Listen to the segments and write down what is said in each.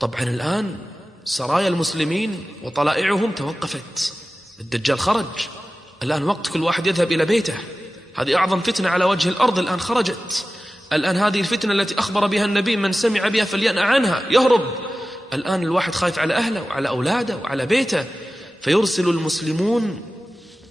طبعا الآن سرايا المسلمين وطلائعهم توقفت. الدجال خرج. الآن وقت كل واحد يذهب إلى بيته. هذه أعظم فتنة على وجه الأرض الآن خرجت. الآن هذه الفتنة التي أخبر بها النبي من سمع بها فلينأ عنها. يهرب. الآن الواحد خايف على أهله وعلى أولاده وعلى بيته. فيرسل المسلمون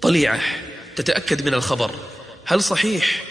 طليعة تتأكد من الخبر. هل صحيح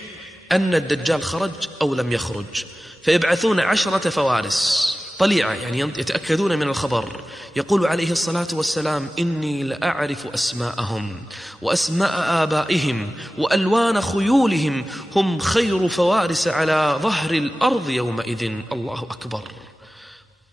أن الدجال خرج أو لم يخرج؟ فيبعثون عشرة فوارس. طليعة يعني يتأكدون من الخبر. يقول عليه الصلاة والسلام إني لأعرف أسماءهم وأسماء آبائهم وألوان خيولهم هم خير فوارس على ظهر الأرض يومئذ. الله أكبر.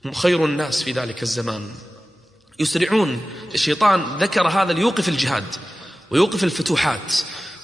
هم خير الناس في ذلك الزمان. يسرعون. الشيطان ذكر هذا ليوقف الجهاد ويوقف الفتوحات.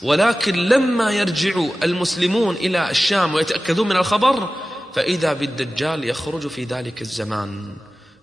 ولكن لما يرجع المسلمون إلى الشام ويتأكدون من الخبر فإذا بالدجال يخرج في ذلك الزمان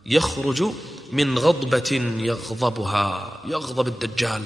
يخرج من غضبة يغضبها يغضب الدجال.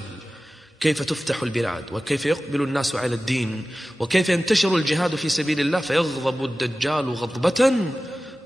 كيف تفتح البلاد؟ وكيف يقبل الناس على الدين؟ وكيف ينتشر الجهاد في سبيل الله؟ فيغضب الدجال غضبة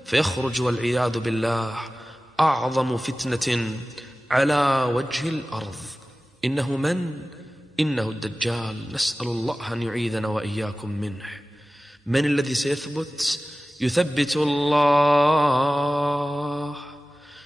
فيخرج والعياذ بالله. أعظم فتنة على وجه الأرض. إنه من؟ إنه الدجال. نسأل الله أن يعيذنا وإياكم منه. من الذي سيثبت؟ يثبت الله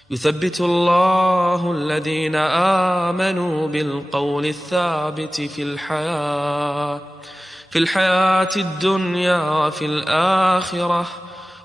يثبت الله الذين آمنوا بالقول الثابت في الحياة في الحياة الدنيا وفي الآخرة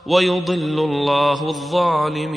ويضل الله الظالمين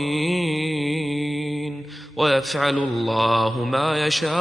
ويفعل الله ما يشاء.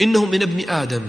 إنه من ابن آدم.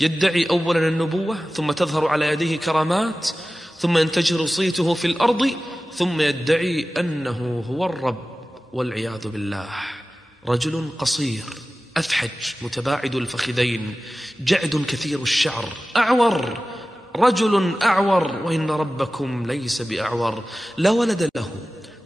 يدعي أولا النبوة ثم تظهر على يديه كرامات ثم ينتشر صيته في الأرض ثم يدعي أنه هو الرب والعياذ بالله. رجل قصير أفحج متباعد الفخذين جعد كثير الشعر أعور رجل أعور وإن ربكم ليس بأعور. لا ولد له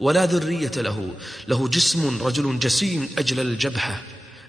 ولا ذرية له له جسم رجل جسيم أجل الجبهة.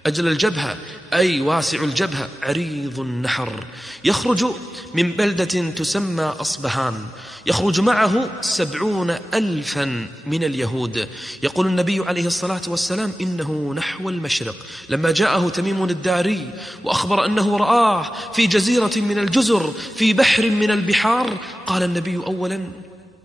أجل الجبهة أي واسع الجبهة عريض النحر. يخرج من بلدة تسمى أصبهان. يخرج معه سبعون ألفا من اليهود. يقول النبي عليه الصلاة والسلام إنه نحو المشرق. لما جاءه تميم الداري وأخبر أنه رآه في جزيرة من الجزر في بحر من البحار قال النبي أولا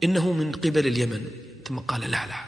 إنه من قبل اليمن. ثم قال لا لا.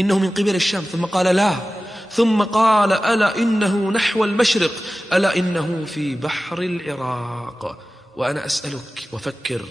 إنه من قبل الشام. ثم قال لا. ثم قال ألا إنه نحو المشرق؟ ألا إنه في بحر العراق؟ وأنا أسألك وفكر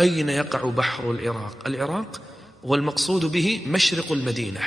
أين يقع بحر العراق؟ العراق والمقصود به مشرق المدينة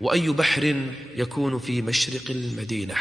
وأي بحر يكون في مشرق المدينة.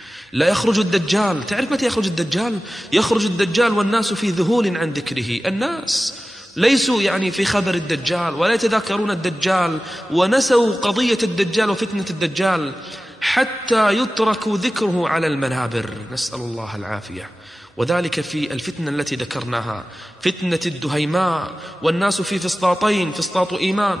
لا يخرج الدجال تعرف متى يخرج الدجال؟ يخرج الدجال والناس في ذهول عن ذكره الناس ليسوا يعني في خبر الدجال ولا يتذكرون الدجال ونسوا قضية الدجال وفتنة الدجال حتى يترك ذكره على المنابر. نسأل الله العافية. وذلك في الفتنة التي ذكرناها فتنة الدهيماء والناس في فسطاطين فسطاط إيمان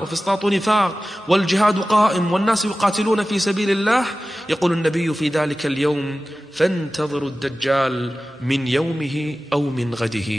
وفسطاط نفاق والجهاد قائم والناس يقاتلون في سبيل الله. يقول النبي في ذلك اليوم فانتظروا الدجال من يومه أو من غده.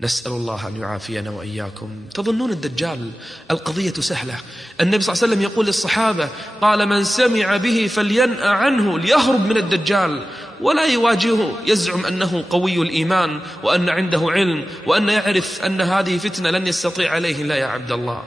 نسأل الله أن يعافينا وإياكم. تظنون الدجال القضية سهلة. النبي صلى الله عليه وسلم يقول للصحابة قال من سمع به فلينأ عنه ليهرب من الدجال. ولا يواجهه. يزعم أنه قوي الإيمان وأن عنده علم وأن يعرف أن هذه فتنة لن يستطيع عليه لا يا عبد الله.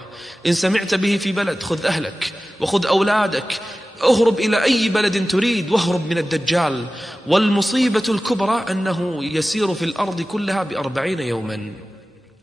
إن سمعت به في بلد خذ أهلك وخذ أولادك. اهرب إلى أي بلد تريد واهرب من الدجال. والمصيبة الكبرى أنه يسير في الأرض كلها بأربعين يوما.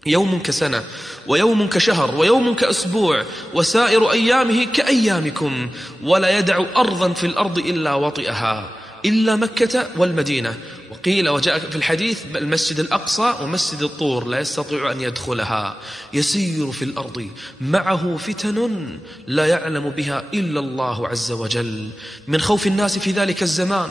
يوم كسنة ويوم كشهر ويوم كأسبوع وسائر أيامه كأيامكم. ولا يدع أرضا في الأرض إلا وطئها إلا مكة والمدينة. وقيل وجاء في الحديث المسجد الأقصى ومسجد الطور لا يستطيع أن يدخلها. يسير في الأرض. معه فتن لا يعلم بها إلا الله عز وجل. من خوف الناس في ذلك الزمان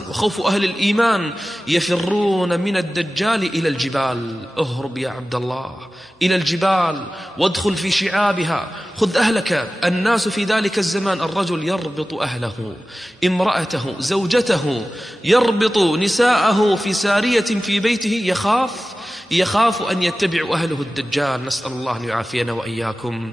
وخوف أهل الإيمان يفرون من الدجال إلى الجبال. اهرب يا عبد الله إلى الجبال وادخل في شعابها. خذ أهلك. الناس في ذلك الزمان الرجل يربط أهله. امرأته زوجته يربط نساءه في سارية في بيته يخاف يخاف أن يتبع أهله الدجال. نسأل الله أن يعافينا وإياكم.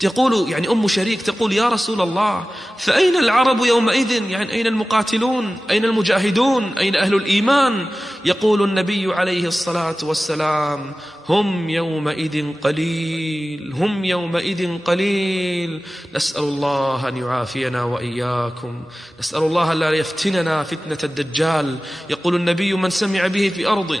تقول يعني أم شريك تقول يا رسول الله فأين العرب يومئذ؟ يعني أين المقاتلون؟ أين المجاهدون؟ أين أهل الإيمان؟ يقول النبي عليه الصلاة والسلام هم يومئذ قليل هم يومئذ قليل. نسأل الله أن يعافينا وإياكم. نسأل الله لا يفتننا فتنة الدجال. يقول النبي من سمع به في أرض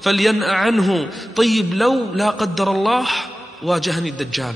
فلينأ عنه. طيب لو لا قدر الله واجهني الدجال.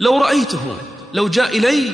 لو رأيته لو جاء إلي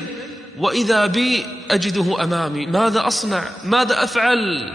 وإذا بي أجده أمامي. ماذا أصنع؟ ماذا أفعل؟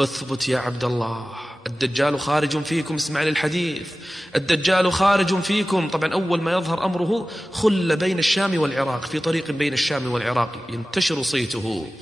أثبت يا عبد الله. الدجال خارج فيكم اسمع للحديث الدجال خارج فيكم. طبعا أول ما يظهر أمره خل بين الشام والعراق في طريق بين الشام والعراق ينتشر صيته.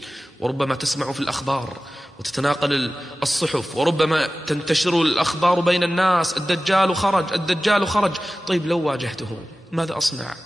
وربما تسمع في الأخبار وتتناقل الصحف وربما تنتشر الأخبار بين الناس. الدجال خرج الدجال خرج. طيب لو واجهته ماذا أصنع؟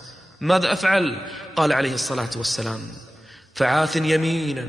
ماذا أفعل؟ قال عليه الصلاة والسلام فعاث يمينا.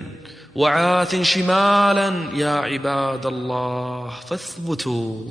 وعاث شمالا يا عباد الله فاثبتوا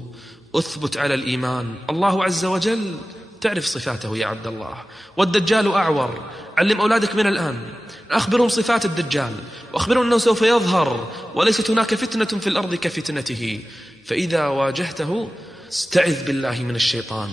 اثبت على الإيمان. الله عز وجل تعرف صفاته يا عبد الله. والدجال أعور. علم أولادك من الآن. أخبرهم صفات الدجال. وأخبرهم أنه سوف يظهر. وليست هناك فتنة في الأرض كفتنته. فإذا واجهته استعذ بالله من الشيطان.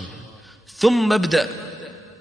ثم ابدأ.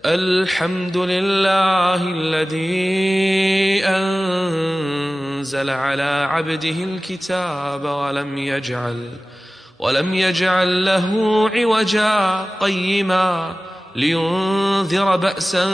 الحمد لله الذي أنزل على عبده الكتاب ولم يجعل ولم يجعل له عوجا قيما لينذر بأسا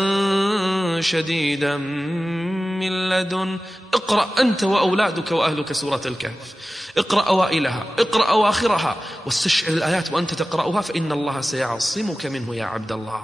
شديدا من لدن. اقرأ أنت وأولادك وأهلك سورة الكهف. اقرأ أوائلها. اقرأ أواخرها. واستشعر الآيات وأنت تقرأها فإن الله سيعصمك منه يا عبد الله.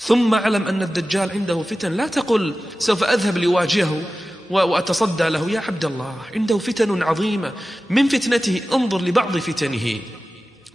ثم أعلم أن الدجال عنده فتن. لا تقل سوف أذهب لواجهه وأتصدى له. يا عبد الله عنده فتن عظيمة. من فتنته انظر لبعض فتنه.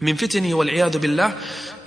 من فتنه والعياذ بالله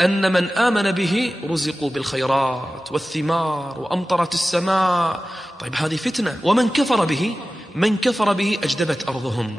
أن من آمن به رزقوا بالخيرات والثمار وأمطرت السماء. طيب هذه فتنة. ومن كفر به؟ من كفر به أجدبت أرضهم.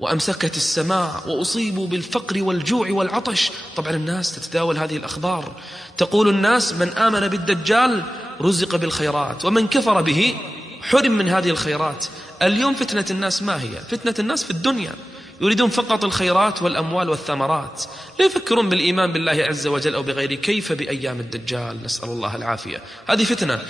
وأمسكت السماء وأصيبوا بالفقر والجوع والعطش. طبعا الناس تتداول هذه الأخبار. تقول الناس من آمن بالدجال رزق بالخيرات ومن كفر به حرم من هذه الخيرات. اليوم فتنة الناس ما هي؟ فتنة الناس في الدنيا. يريدون فقط الخيرات والأموال والثمرات. لا يفكرون بالإيمان بالله عز وجل أو بغيره كيف بأيام الدجال؟ نسأل الله العافية. هذه فتنة.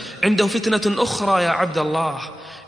عنده فتنة أخرى يا عبد الله.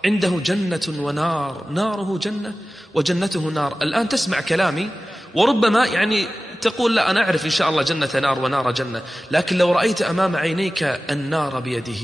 عنده جنة ونار. ناره جنة وجنته نار. الآن تسمع كلامي وربما يعني تقول لا أنا أعرف إن شاء الله جنة نار ونار جنة لكن لو رأيت أمام عينيك النار بيده.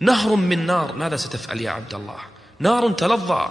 نهر من نار. ماذا ستفعل يا عبد الله؟ نار تلظى.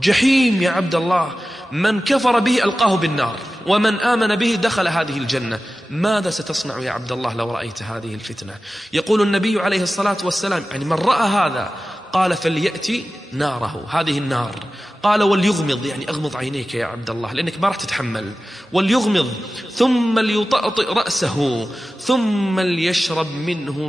جحيم يا عبد الله. من كفر به ألقاه بالنار ومن آمن به دخل هذه الجنة. ماذا ستصنع يا عبد الله لو رأيت هذه الفتنة؟ يقول النبي عليه الصلاة والسلام يعني من رأى هذا قال فليأتي ناره. هذه النار. قال وليغمض. يعني أغمض عينيك يا عبد الله لأنك ما راح تتحمل. وليغمض. ثم ليطأطئ رأسه. ثم ليشرب منه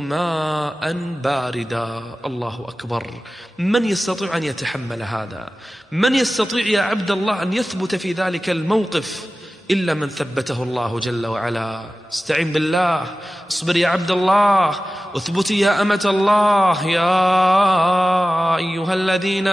ماء باردا. الله أكبر. من يستطيع أن يتحمل هذا؟ من يستطيع يا عبد الله أن يثبت في ذلك الموقف؟ إلا من ثبته الله جل وعلا. استعن بالله اصبر يا عبد الله اثبتي يا أمة الله. يا أيها الذين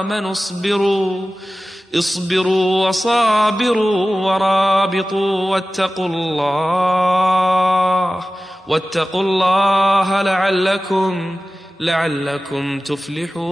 آمنوا اصبروا اصبروا وصابروا ورابطوا واتقوا الله واتقوا الله لعلكم لعلكم تفلحون.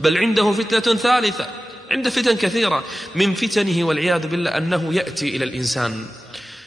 بل عنده فتنة ثالثة. عند فتن كثيرة من فتنه والعياذ بالله أنه يأتي إلى الإنسان.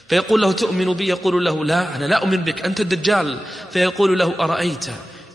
فيقول له تؤمن بي؟ يقول له لا أنا لا أؤمن بك أنت الدجال. فيقول له أرأيت؟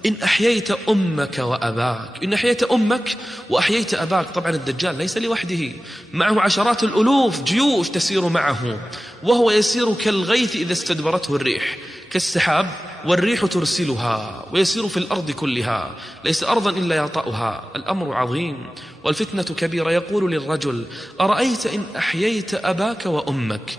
إن أحييت أمك وأباك. إن أحييت أمك وأحييت أباك. طبعا الدجال ليس لوحده. معه عشرات الألوف جيوش تسير معه. وهو يسير كالغيث إذا استدبرته الريح كالسحاب. والريح ترسلها ويسير في الأرض كلها ليس أرضا إلا يطأها الأمر عظيم والفتنة كبيرة. يقول للرجل أرأيت إن أحييت أباك وأمك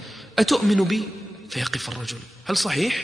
أتؤمن بي؟ فيقف الرجل هل صحيح؟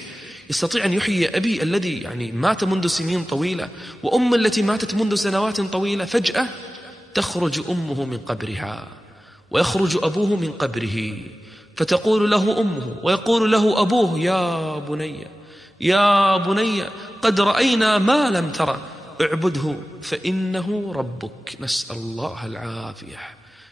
يستطيع أن يحيي أبي الذي يعني مات منذ سنين طويلة وأم التي ماتت منذ سنوات طويلة فجأة تخرج أمه من قبرها ويخرج أبوه من قبره فتقول له أمه ويقول له أبوه يا بني يا بني قد رأينا ما لم ترى اعبده فإنه ربك. نسأل الله العافية.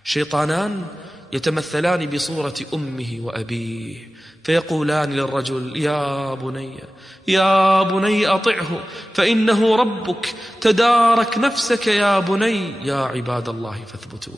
شيطانان يتمثلان بصورة أمه وأبيه فيقولان للرجل يا بني يا بني أطعه فإنه ربك. تدارك نفسك يا بني يا عباد الله فاثبتوا.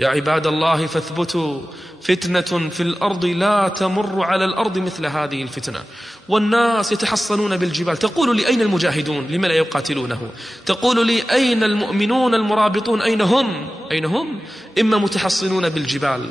يا عباد الله فاثبتوا فتنة في الأرض لا تمر على الأرض مثل هذه الفتنة. والناس يتحصنون بالجبال. تقول لي أين المجاهدون؟ لم لا يقاتلونه؟ تقول لي أين المؤمنون المرابطون؟ أين هم؟ أين هم؟ إما متحصنون بالجبال.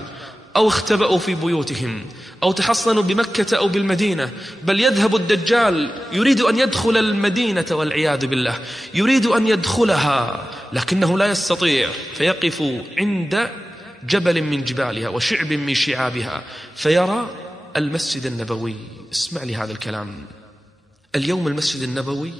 أو اختبأوا في بيوتهم أو تحصنوا بمكة أو بالمدينة. بل يذهب الدجال يريد أن يدخل المدينة والعياذ بالله. يريد أن يدخلها لكنه لا يستطيع. فيقف عند جبل من جبالها وشعب من شعابها فيرى المسجد النبوي. اسمع لي هذا الكلام. اليوم المسجد النبوي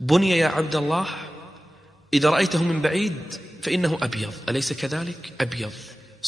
بني يا عبد الله إذا رأيته من بعيد فإنه أبيض. أليس كذلك؟ أبيض.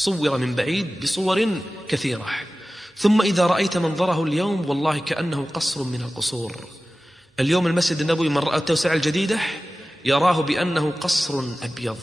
صور من بعيد بصور كثيرة. ثم إذا رأيت منظره اليوم والله كأنه قصر من القصور. اليوم المسجد النبوي من رأى التوسعة الجديدة يراه بأنه قصر أبيض.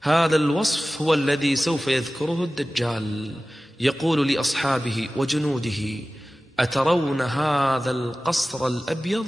هذا الوصف هو الذي سوف يذكره الدجال. يقول لأصحابه وجنوده أترون هذا القصر الأبيض؟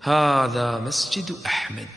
هذا مسجد أحمد.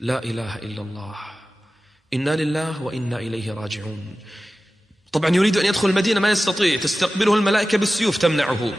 لا إله إلا الله. إنا لله وإنا إليه راجعون. طبعا يريد أن يدخل المدينة ما يستطيع. تستقبله الملائكة بالسيوف تمنعه.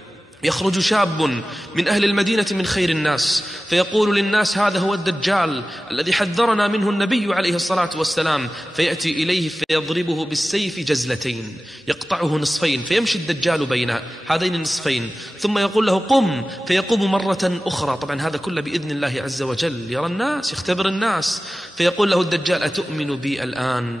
يخرج شاب من أهل المدينة من خير الناس فيقول للناس هذا هو الدجال الذي حذرنا منه النبي عليه الصلاة والسلام فيأتي إليه فيضربه بالسيف جزلتين يقطعه نصفين فيمشي الدجال بين هذين النصفين ثم يقول له قم فيقوم مرة أخرى طبعا هذا كله بإذن الله عز وجل يرى الناس يختبر الناس فيقول له الدجال أتؤمن بي الآن؟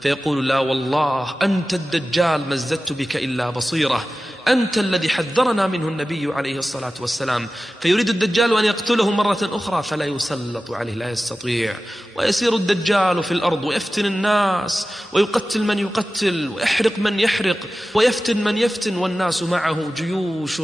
فيقول لا والله أنت الدجال ما ازددت بك إلا بصيرة. أنت الذي حذرنا منه النبي عليه الصلاة والسلام. فيريد الدجال أن يقتله مرة أخرى فلا يسلط عليه لا يستطيع. ويسير الدجال في الأرض ويفتن الناس ويقتل من يقتل ويحرق من يحرق ويفتن من يفتن والناس معه جيوش.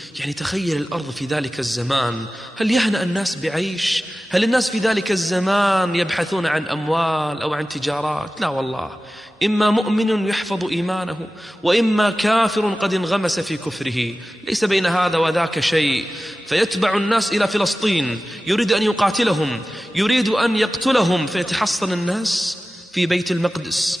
يعني تخيل الأرض في ذلك الزمان. هل يهنأ الناس بعيش؟ هل الناس في ذلك الزمان يبحثون عن أموال أو عن تجارات؟ لا والله. إما مؤمن يحفظ إيمانه وإما كافر قد انغمس في كفره. ليس بين هذا وذاك شيء. فيتبع الناس إلى فلسطين يريد أن يقاتلهم يريد أن يقتلهم فيتحصن الناس في بيت المقدس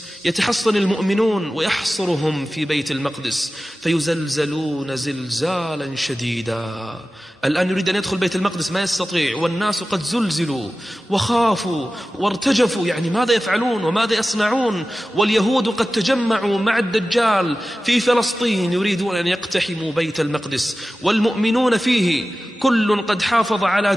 يتحصن المؤمنون ويحصرهم في بيت المقدس فيزلزلون زلزالا شديدا. الآن يريد أن يدخل بيت المقدس ما يستطيع والناس قد زلزلوا وخافوا وارتجفوا. يعني ماذا يفعلون وماذا يصنعون؟ واليهود قد تجمعوا مع الدجال في فلسطين يريدون أن يقتحموا بيت المقدس. والمؤمنون فيه كل قد حافظ على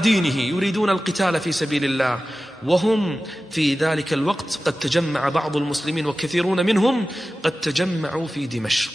دينه يريدون القتال في سبيل الله. وهم في ذلك الوقت قد تجمع بعض المسلمين وكثيرون منهم قد تجمعوا في دمشق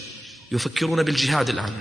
يفكرون بالجهاد الآن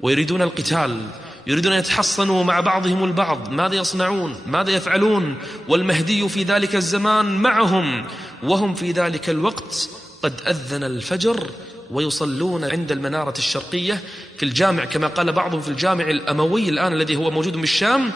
ويريدون القتال يريدون أن يتحصنوا مع بعضهم البعض ماذا يصنعون؟ ماذا يفعلون؟ والمهدي في ذلك الزمان معهم وهم في ذلك الوقت قد أذن الفجر ويصلون عند المنارة الشرقية في الجامع كما قال بعضهم في الجامع الأموي الآن الذي هو موجود بالشام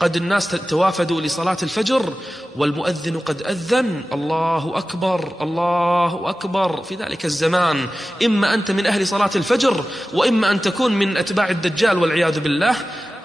قد الناس توافدوا لصلاة الفجر والمؤذن قد أذن. الله أكبر الله أكبر. في ذلك الزمان إما أنت من أهل صلاة الفجر وإما أن تكون من أتباع الدجال والعياذ بالله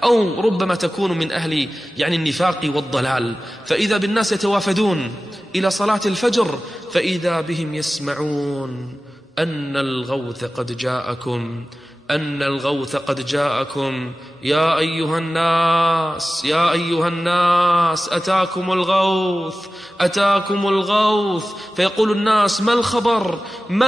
أو ربما تكون من أهل يعني النفاق والضلال. فإذا بالناس يتوافدون إلى صلاة الفجر فإذا بهم يسمعون أن الغوث قد جاءكم. أن الغوث قد جاءكم. يا أيها الناس يا أيها الناس أتاكم الغوث أتاكم الغوث. فيقول الناس ما الخبر؟ ما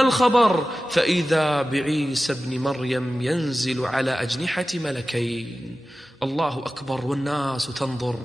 الخبر؟ فإذا بعيسى ابن مريم ينزل على أجنحة ملكين. الله أكبر والناس تنظر.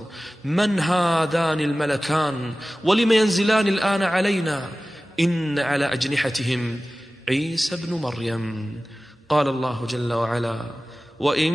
من هذان الملكان؟ ولم ينزلان الآن علينا؟ إن على أجنحتهم عيسى ابن مريم. قال الله جل وعلا وإن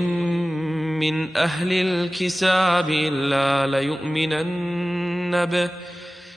من أهل الكتاب إلا ليؤمنن به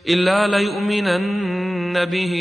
إلا ليؤمنن به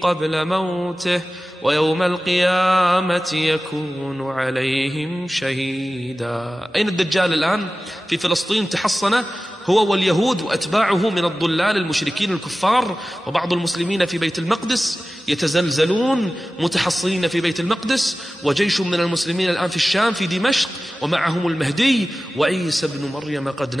قبل موته ويوم القيامة يكون عليهم شهيدا أين الدجال الآن؟ في فلسطين تحصن هو واليهود وأتباعه من الضلال المشركين الكفار وبعض المسلمين في بيت المقدس يتزلزلون متحصنين في بيت المقدس وجيش من المسلمين الآن في الشام في دمشق ومعهم المهدي وعيسى بن مريم قد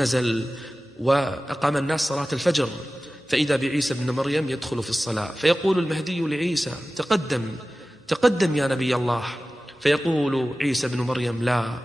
نزل وأقام الناس صلاة الفجر. فإذا بعيسى بن مريم يدخل في الصلاة فيقول المهدي لعيسى تقدم تقدم يا نبي الله. فيقول عيسى بن مريم لا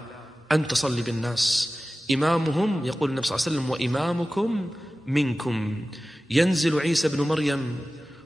أنت صلي بالناس إمامهم يقول النبي صلى الله عليه وسلم وإمامكم منكم. ينزل عيسى بن مريم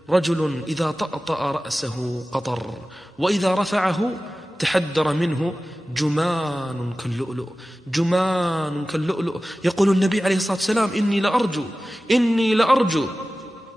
رجل إذا طأطأ رأسه قطر وإذا رفعه تحدر منه جمان كاللؤلؤ جمان كاللؤلؤ. يقول النبي عليه الصلاة والسلام إني لأرجو إني لأرجو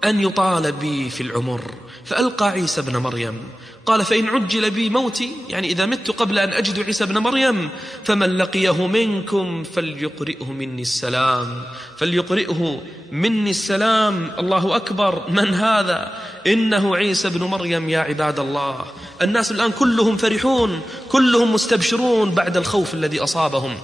أن يطال بي في العمر. فألقى عيسى بن مريم قال فإن عجل بي موتي يعني إذا مت قبل أن أجد عيسى بن مريم فمن لقيه منكم فليقرئه مني السلام. فليقرئه مني السلام. الله أكبر. من هذا؟ إنه عيسى بن مريم يا عباد الله. الناس الآن كلهم فرحون كلهم مستبشرون بعد الخوف الذي أصابهم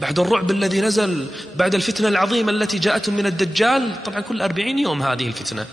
بعد الرعب الذي نزل بعد الفتنة العظيمة التي جاءتهم من الدجال. طبعا كل أربعين يوم هذه الفتنة.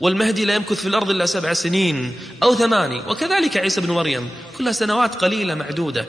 والمهدي لا يمكث في الأرض إلا سبع سنين أو ثماني. وكذلك عيسى بن مريم كلها سنوات قليلة معدودة.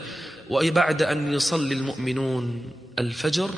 وبعد أن يصلي المؤمنون الفجر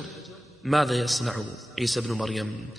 ماذا يصنع عيسى بن مريم؟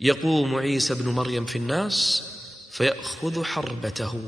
يقوم عيسى بن مريم في الناس فيأخذ حربته.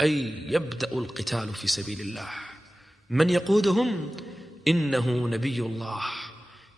أي يبدأ القتال في سبيل الله. من يقودهم؟ إنه نبي الله.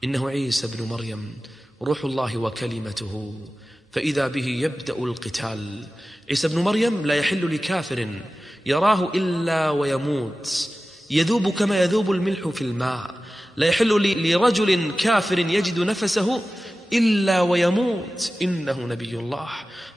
إنه عيسى بن مريم روح الله وكلمته. فإذا به يبدأ القتال. عيسى بن مريم لا يحل لكافر يراه إلا ويموت. يذوب كما يذوب الملح في الماء. لا يحل لرجل كافر يجد نفسه إلا ويموت. إنه نبي الله.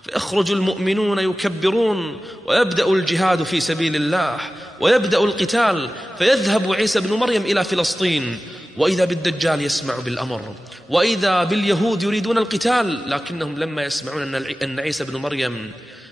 فيخرج المؤمنون يكبرون ويبدأ الجهاد في سبيل الله. ويبدأ القتال. فيذهب عيسى بن مريم إلى فلسطين. وإذا بالدجال يسمع بالأمر وإذا باليهود يريدون القتال لكنهم لما يسمعون أن عيسى بن مريم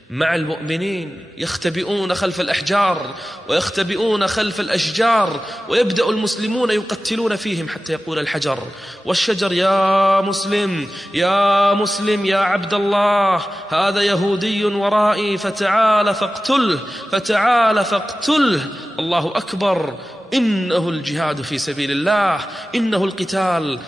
مع المؤمنين يختبئون خلف الأحجار ويختبئون خلف الأشجار ويبدأ المسلمون يقتلون فيهم حتى يقول الحجر والشجر يا مسلم يا مسلم يا عبد الله هذا يهودي ورائي فتعال فاقتله فتعال فاقتله الله أكبر. إنه الجهاد في سبيل الله إنه القتال.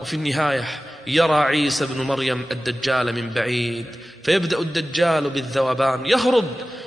وفي النهاية يرى عيسى بن مريم الدجال من بعيد فيبدأ الدجال بالذوبان. يهرب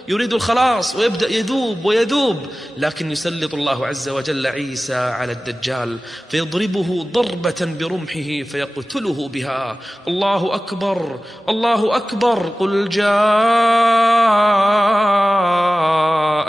يريد الخلاص ويبدأ يذوب ويذوب. لكن يسلط الله عز وجل عيسى على الدجال فيضربه ضربة برمحه فيقتله بها. الله أكبر الله أكبر. قل جاء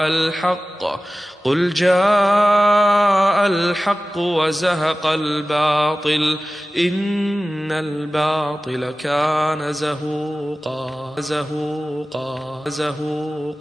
الحق. قل جاء الحق وزهق الباطل إن الباطل كان زهوقا زهوقا زهوقا.